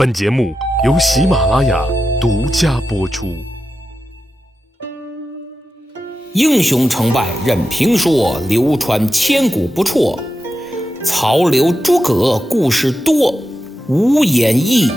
本节目由喜马拉雅独家播出。英雄成败任评说，流传千古不辍。曹刘诸葛故事多，无演义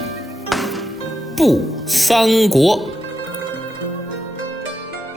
不三国。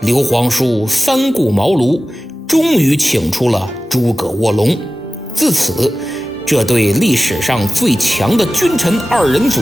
刘皇叔三顾茅庐，终于请出了诸葛卧龙。自此。这对历史上最强的君臣二人组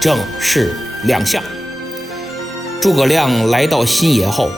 正式亮相。诸葛亮来到新野后，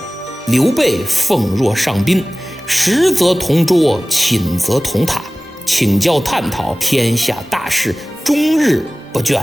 刘备奉若上宾，食则同桌，寝则同榻，请教探讨天下大事，终日不倦。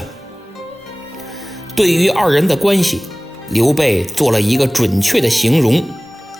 对于二人的关系，刘备做了一个准确的形容，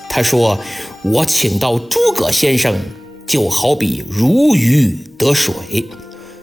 他说：“我请到诸葛先生。”就好比如鱼得水，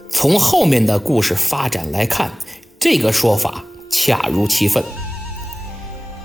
从后面的故事发展来看，这个说法恰如其分。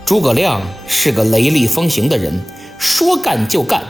诸葛亮是个雷厉风行的人，说干就干。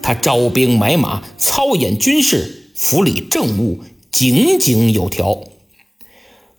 他招兵买马，操演军事，府理政务，井井有条。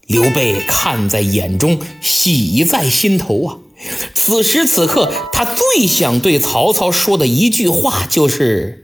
刘备看在眼中，喜在心头啊！此时此刻，他最想对曹操说的一句话就是。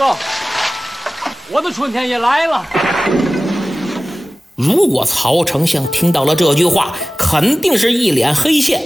哥，我的春天也来了。如果曹丞相听到了这句话，肯定是一脸黑线。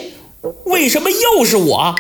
为什么又是我？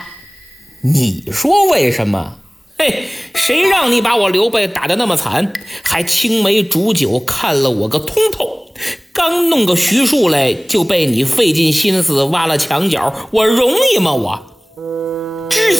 你说为什么？嘿，谁让你把我刘备打得那么惨，还青梅煮酒看了我个通透？刚弄个徐庶来，就被你费尽心思挖了墙角，我容易吗？我。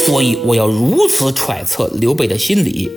所以我要如此揣测刘备的心理，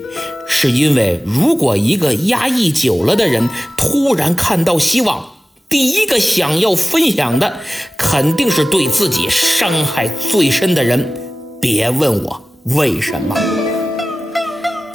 是因为如果一个压抑久了的人突然看到希望，第一个想要分享的肯定是对自己伤害最深的人。别问我为什么。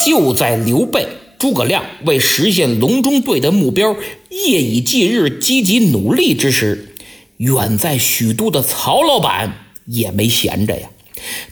就在刘备、诸葛亮为实现隆中对的目标夜以继日、积极努力之时，远在许都的曹老板也没闲着呀。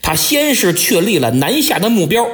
他先是确立了南下的目标，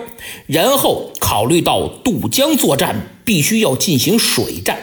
然后考虑到渡江作战必须要进行水战，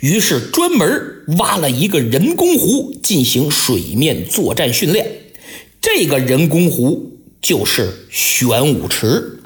于是专门挖了一个人工湖进行水面作战训练。这个人工湖就是玄武池。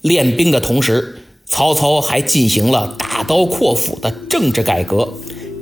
练兵的同时，曹操还进行了大刀阔斧的政治改革，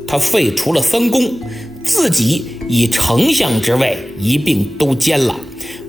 他废除了三公，自己以丞相之位一并都兼了。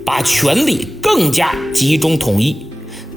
把权力更加集中统一，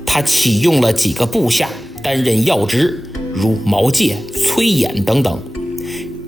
他启用了几个部下担任要职，如毛玠、崔琰等等。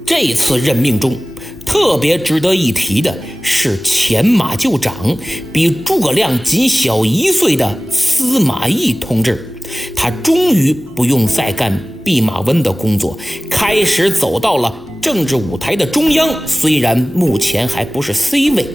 这次任命中，特别值得一提的是前马厩长，比诸葛亮仅小一岁的司马懿同志。他终于不用再干弼马温的工作，开始走到了政治舞台的中央，虽然目前还不是 C 位。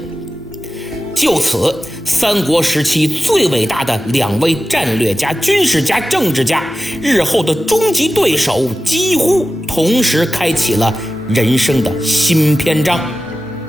就此，三国时期最伟大的两位战略家、军事家、政治家，日后的终极对手，几乎同时开启了人生的新篇章。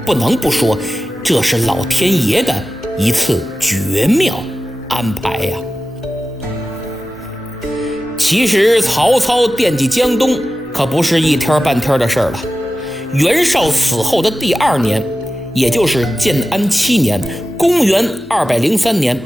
不能不说，这是老天爷的一次绝妙安排呀！其实，曹操惦记江东，可不是一天半天的事儿了。袁绍死后的第二年。也就是建安七年，公元二百零三年，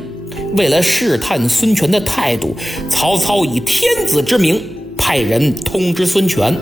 为了试探孙权的态度，曹操以天子之名派人通知孙权，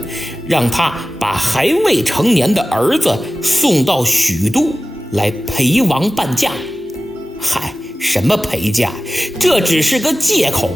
让他把还未成年的儿子送到许都来陪王伴驾。嗨，什么陪嫁？这只是个借口，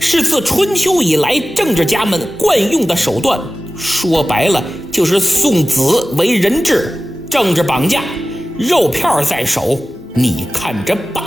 是自春秋以来政治家们惯用的手段。说白了，就是送子为人质，政治绑架。肉票在手，你看着办，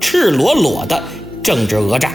赤裸裸的政治讹诈，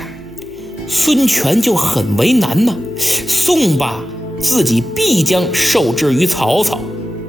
孙权就很为难呢。送吧，自己必将受制于曹操；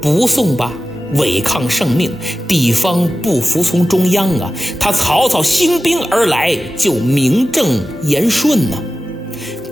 不送吧，违抗圣命，地方不服从中央啊。他曹操兴兵而来，就名正言顺呢。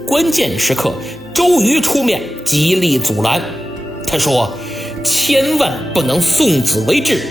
关键时刻，周瑜出面极力阻拦，他说。千万不能送子为质。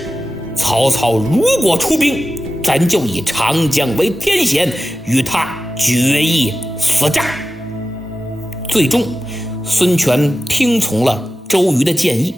曹操如果出兵，咱就以长江为天险，与他决一死战。最终，孙权听从了周瑜的建议，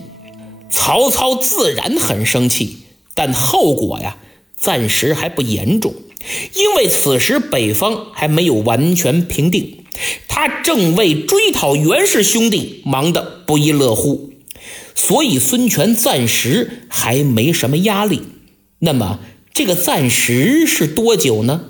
曹操自然很生气，但后果呀，暂时还不严重，因为此时北方还没有完全平定，他正为追讨袁氏兄弟忙得不亦乐乎，所以孙权暂时还没什么压力。那么这个暂时是多久呢？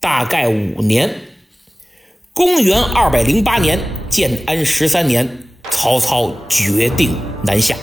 大概五年。公元二百零八年，建安十三年，曹操决定南下。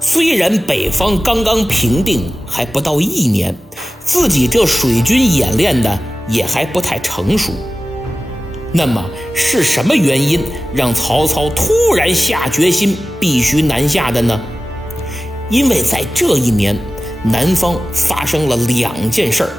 虽然北方刚刚平定，还不到一年，自己这水军演练的也还不太成熟。那么是什么原因让曹操突然下决心必须南下的呢？因为在这一年，南方发生了两件事儿。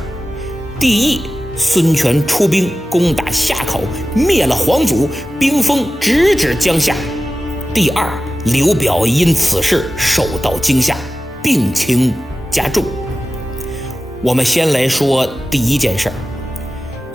第一，孙权出兵攻打夏口，灭了黄祖，兵锋直指江夏。第二，刘表因此事受到惊吓，病情加重。我们先来说第一件事儿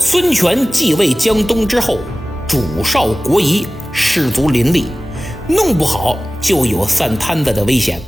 孙权继位江东之后，主少国疑，士卒林立，弄不好就有散摊子的危险。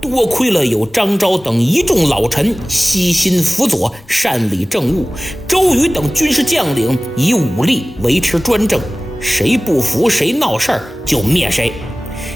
多亏了有张昭等一众老臣悉心辅佐，善理政务；周瑜等军事将领以武力维持专政，谁不服谁闹事儿就灭谁。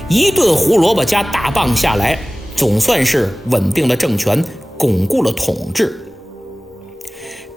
一顿胡萝卜加大棒下来，总算是稳定了政权，巩固了统治。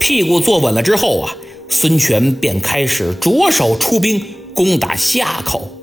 屁股坐稳了之后啊，孙权便开始着手出兵攻打夏口。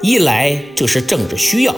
一来这是政治需要。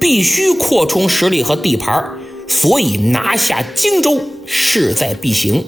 必须扩充实力和地盘，所以拿下荆州势在必行。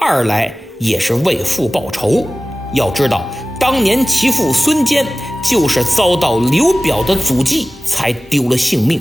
二来也是为父报仇。要知道，当年其父孙坚就是遭到刘表的阻击才丢了性命，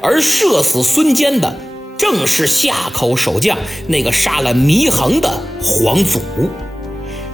而射死孙坚的正是夏口守将那个杀了祢衡的黄祖。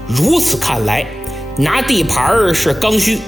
如此看来，拿地盘是刚需，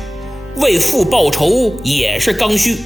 为父报仇也是刚需。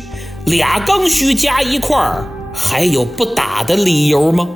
俩刚需加一块儿，还有不打的理由吗？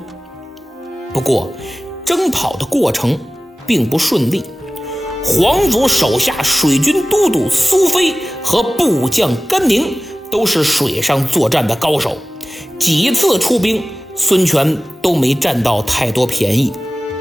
不过，征讨的过程并不顺利。黄祖手下水军都督苏飞和部将甘宁都是水上作战的高手，几次出兵，孙权都没占到太多便宜。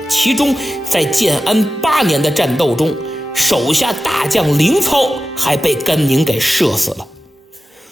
其中，在建安八年的战斗中，手下大将凌操还被甘宁给射死了。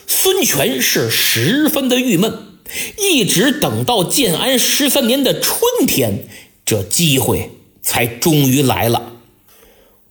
孙权是十分的郁闷，一直等到建安十三年的春天，这机会才终于来了。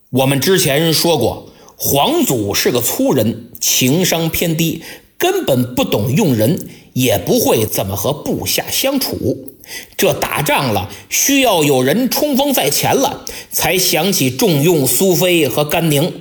我们之前说过，黄祖是个粗人，情商偏低，根本不懂用人，也不会怎么和部下相处。这打仗了，需要有人冲锋在前了，才想起重用苏菲和甘宁。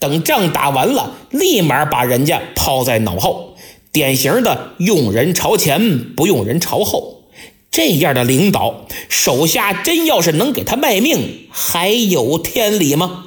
等仗打完了，立马把人家抛在脑后，典型的用人朝前，不用人朝后。这样的领导，手下真要是能给他卖命，还有天理吗？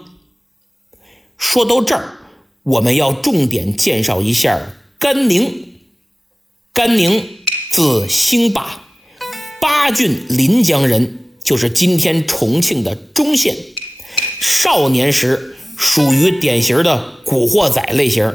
说到这儿，我们要重点介绍一下甘宁。甘宁字兴霸，巴郡临江人，就是今天重庆的忠县。少年时。属于典型的古惑仔类型，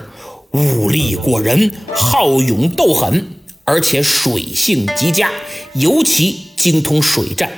武力过人，好勇斗狠，而且水性极佳，尤其精通水战。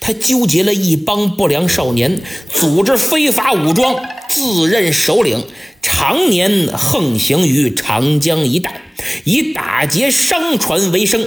他纠结了一帮不良少年，组织非法武装，自任首领，常年横行于长江一带，以打劫商船为生。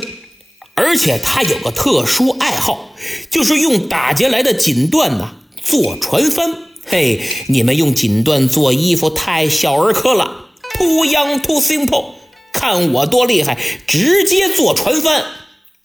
而且他有个特殊爱好，就是用打劫来的锦缎呐做船帆。嘿，你们用锦缎做衣服太小儿科了，too young too simple。看我多厉害，直接做船帆。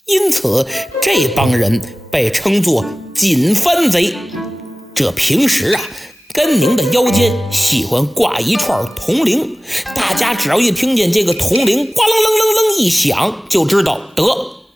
因此，这帮人被称作锦帆贼。这平时啊，甘宁的腰间喜欢挂一串铜铃，大家只要一听见这个铜铃咣啷啷啷啷一响，就知道得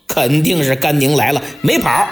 肯定是甘宁来了，没跑。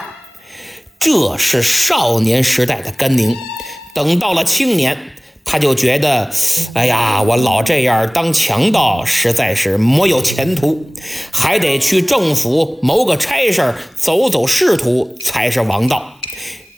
这是少年时代的甘宁。等到了青年，他就觉得，哎呀，我老这样当强盗实在是没有前途，还得去政府谋个差事走走仕途才是王道。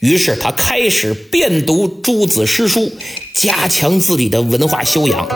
于是他开始遍读诸子诗书，加强自己的文化修养。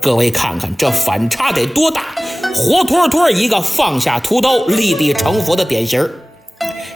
各位看看这反差得多大！活脱脱一个放下屠刀立地成佛的典型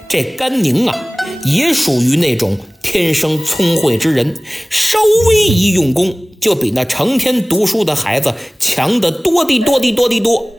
这甘宁啊，也属于那种天生聪慧之人，稍微一用功，就比那成天读书的孩子强得多的多的多的多。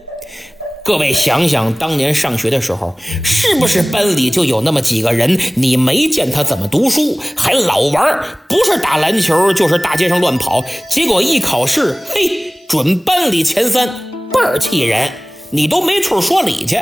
各位想想，当年上学的时候，是不是班里就有那么几个人，你没见他怎么读书，还老玩，不是打篮球就是大街上乱跑，结果一考试，嘿，准班里前三，倍儿气人，你都没处说理去。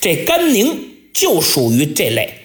这甘宁。就属于这类，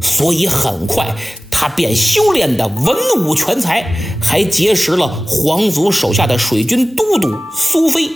所以很快他便修炼的文武全才，还结识了皇族手下的水军都督苏飞，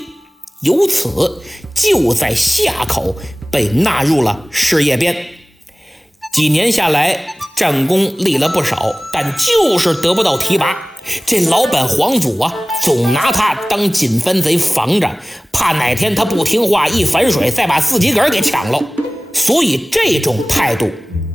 由此就在夏口被纳入了事业编。几年下来，战功立了不少，但就是得不到提拔。这老板皇祖啊，总拿他当紧番贼防着，怕哪天他不听话一反水，再把自己个儿给抢了。所以这种态度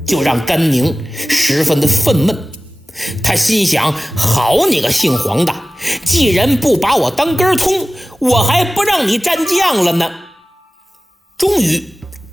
就让甘宁十分的愤懑。他心想：好你个姓黄的，既然不把我当根葱，我还不让你蘸酱了呢。终于，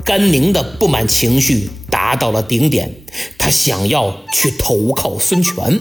甘宁的不满情绪达到了顶点，他想要去投靠孙权，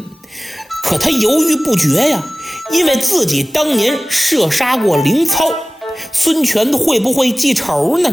可他犹豫不决呀，因为自己当年射杀过凌操，孙权会不会记仇呢？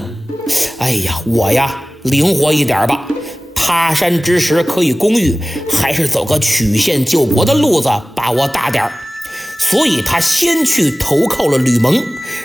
哎呀，我呀，灵活一点吧。他山之石可以攻玉，还是走个曲线救国的路子把握大点儿。所以他先去投靠了吕蒙，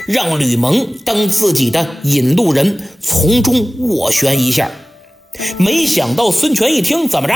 让吕蒙当自己的引路人，从中斡旋一下。没想到孙权一听，怎么着？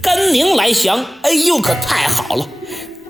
甘宁来降？哎呦，可太好了！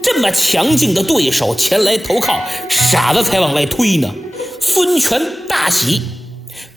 这么强劲的对手前来投靠，傻子才往外推呢。孙权大喜。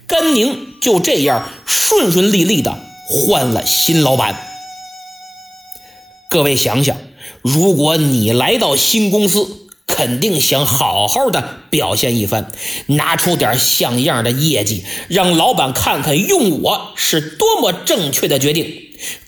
甘宁就这样顺顺利利的换了新老板。各位想想，如果你来到新公司，肯定想好好的表现一番，拿出点像样的业绩，让老板看看用我是多么正确的决定。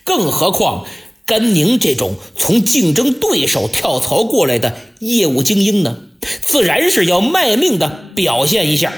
更何况甘宁这种从竞争对手跳槽过来的业务精英呢，自然是要卖命的表现一下。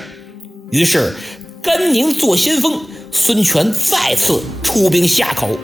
于是。甘宁做先锋，孙权再次出兵夏口，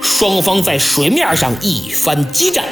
双方在水面上一番激战，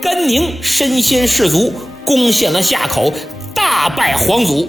甘宁身先士卒，攻陷了夏口，大败黄祖。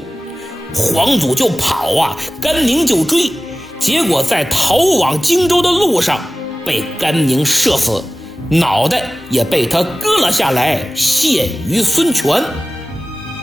黄祖就跑啊，甘宁就追，结果在逃往荆州的路上被甘宁射死，脑袋也被他割了下来，献于孙权。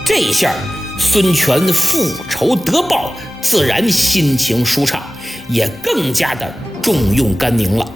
这一下孙权复仇得报。自然心情舒畅，也更加的重用甘宁了。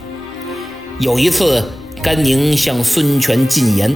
有一次，甘宁向孙权进言，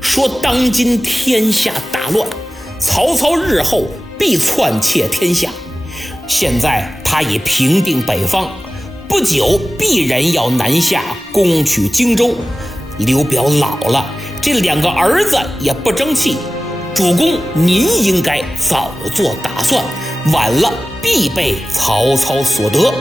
说：“当今天下大乱，曹操日后必篡窃天下。现在他已平定北方，不久必然要南下攻取荆州。刘表老了，这两个儿子也不争气。主公，您应该早做打算。”晚了必被曹操所得。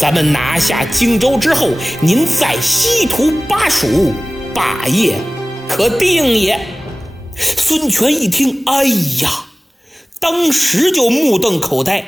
咱们拿下荆州之后，您再西图巴蜀，霸业可定也。孙权一听，哎呀，当时就目瞪口呆。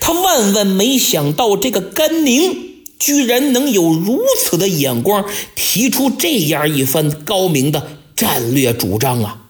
他万万没想到，这个甘宁居然能有如此的眼光，提出这样一番高明的战略主张啊！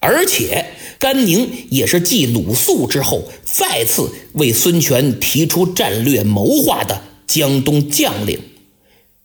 而且。甘宁也是继鲁肃之后，再次为孙权提出战略谋划的江东将领。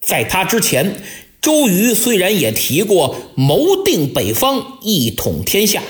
在他之前，周瑜虽然也提过谋定北方，一统天下，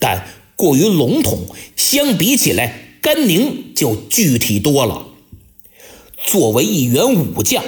但过于笼统。相比起来，甘宁就具体多了。作为一员武将。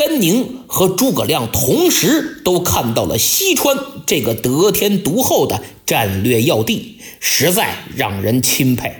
甘宁和诸葛亮同时都看到了西川这个得天独厚的战略要地，实在让人钦佩。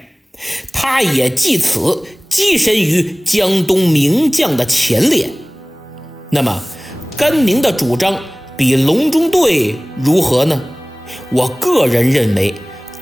他也借此跻身于江东名将的前列。那么，甘宁的主张比隆中对如何呢？我个人认为，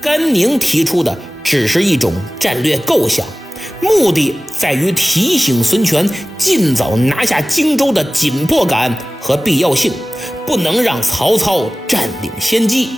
甘宁提出的只是一种战略构想。目的在于提醒孙权尽早拿下荆州的紧迫感和必要性，不能让曹操占领先机。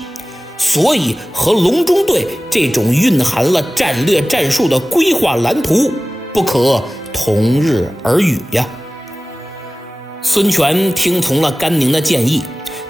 所以和隆中对这种蕴含了战略战术的规划蓝图不可同日而语呀。孙权听从了甘宁的建议，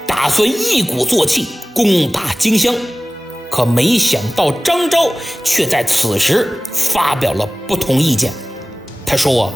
打算一鼓作气攻打荆襄，可没想到张昭却在此时发表了不同意见。他说：“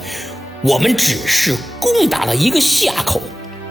我们只是攻打了一个夏口，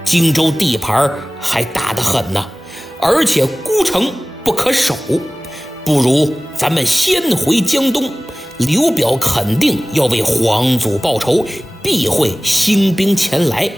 荆州地盘还大得很呢，而且孤城。”不可守，不如咱们先回江东。刘表肯定要为皇祖报仇，必会兴兵前来。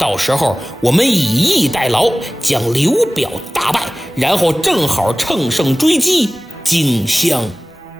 到时候我们以逸待劳，将刘表大败，然后正好乘胜追击，荆襄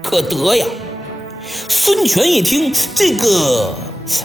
可得呀。孙权一听这个，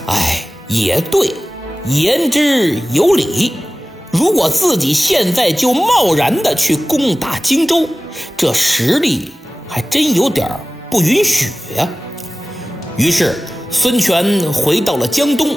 哎，也对，言之有理。如果自己现在就贸然的去攻打荆州，这实力还真有点不允许呀。于是孙权回到了江东，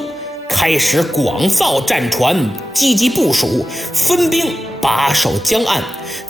开始广造战船，积极部署，分兵把守江岸，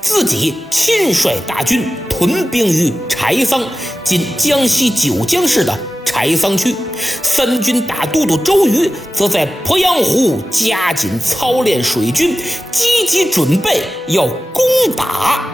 自己亲率大军屯兵于柴桑（今江西九江市的）。柴桑区三军大都督周瑜则在鄱阳湖加紧操练水军，积极准备要攻打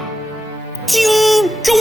荆州。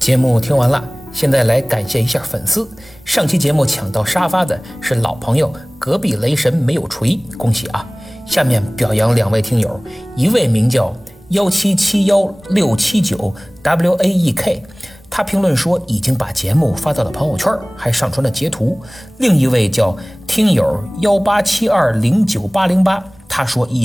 节目听完了，现在来感谢一下粉丝。上期节目抢到沙发的是老朋友隔壁雷神没有锤，恭喜啊！下面表扬两位听友，一位名叫。幺七七幺六七九 W A E K，他评论说已经把节目发到了朋友圈，还上传了截图。另一位叫听友幺八七二零九八零八，他说已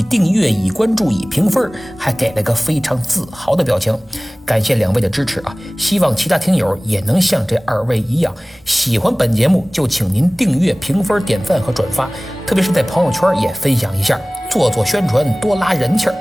订阅、已关注、已评分，还给了个非常自豪的表情。感谢两位的支持啊！希望其他听友也能像这二位一样，喜欢本节目就请您订阅、评分、点赞和转发，特别是在朋友圈也分享一下，做做宣传，多拉人气儿。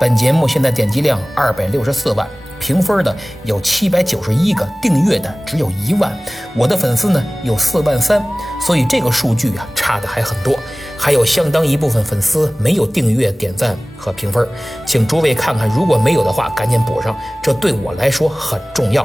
本节目现在点击量二百六十四万，评分的有七百九十一个，订阅的只有一万，我的粉丝呢有四万三，所以这个数据啊差的还很多，还有相当一部分粉丝没有订阅、点赞和评分，请诸位看看，如果没有的话，赶紧补上，这对我来说很重要。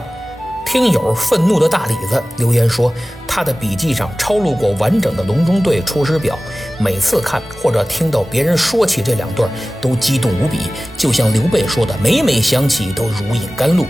听友愤怒的大李子留言说，他的笔记上抄录过完整的隆中对出师表，每次看或者听到别人说起这两段，都激动无比，就像刘备说的，每每想起都如饮甘露。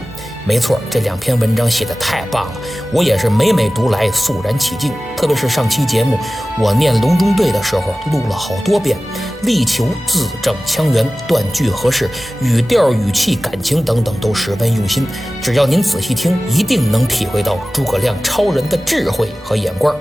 没错，这两篇文章写的太棒了，我也是每每读来肃然起敬。特别是上期节目，我念《隆中对》的时候录了好多遍，力求字正腔圆、断句合适、语调、语气、感情等等都十分用心。只要您仔细听，一定能体会到诸葛亮超人的智慧和眼光。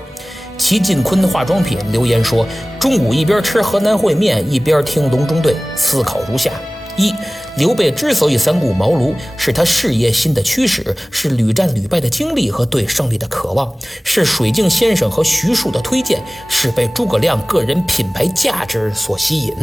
齐晋坤的化妆品留言说：中午一边吃河南烩面，一边听《隆中对》，思考如下。一，刘备之所以三顾茅庐，是他事业心的驱使，是屡战屡败的经历和对胜利的渴望，是水镜先生和徐庶的推荐，是被诸葛亮个人品牌价值所吸引。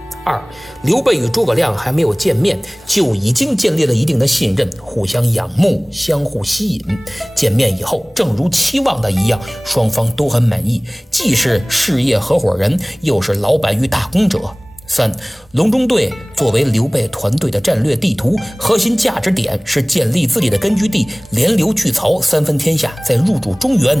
二，刘备与诸葛亮还没有见面，就已经建立了一定的信任，互相仰慕，相互吸引。见面以后，正如期望的一样，双方都很满意，既是事业合伙人，又是老板与打工者。三，隆中对作为刘备团队的战略地图，核心价值点是建立自己的根据地，连刘拒曹，三分天下，再入主中原，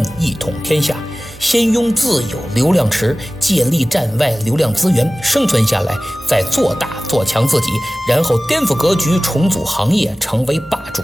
一统天下。先用自有流量池，借力站外流量资源生存下来，再做大做强自己，然后颠覆格局，重组行业，成为霸主。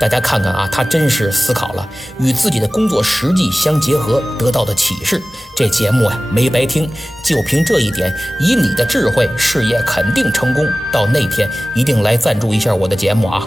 大家看看啊，他真是思考了，与自己的工作实际相结合，得到的启示。这节目啊，没白听。就凭这一点，以你的智慧，事业肯定成功。到那天一定来赞助一下我的节目啊！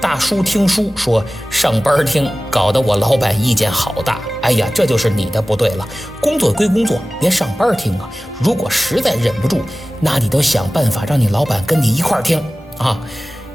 大叔听书说上班听，搞得我老板意见好大。哎呀，这就是你的不对了。工作归工作，别上班听啊！如果实在忍不住，那你都想办法让你老板跟你一块儿听啊！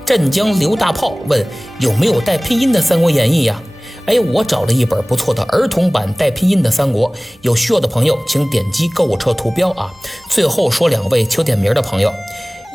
镇江刘大炮问有没有带拼音的《三国演义》呀？哎，我找了一本不错的儿童版带拼音的《三国》，有需要的朋友请点击购物车图标啊。最后说两位求点名的朋友，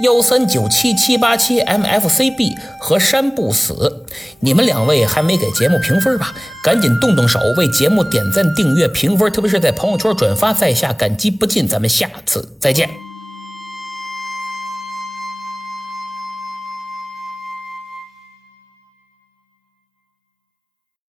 幺三九七七八七 MFCB 和山不死，你们两位还没给节目评分吧？赶紧动动手为节目点赞、订阅、评分，特别是在朋友圈转发，在下感激不尽。咱们下次再见。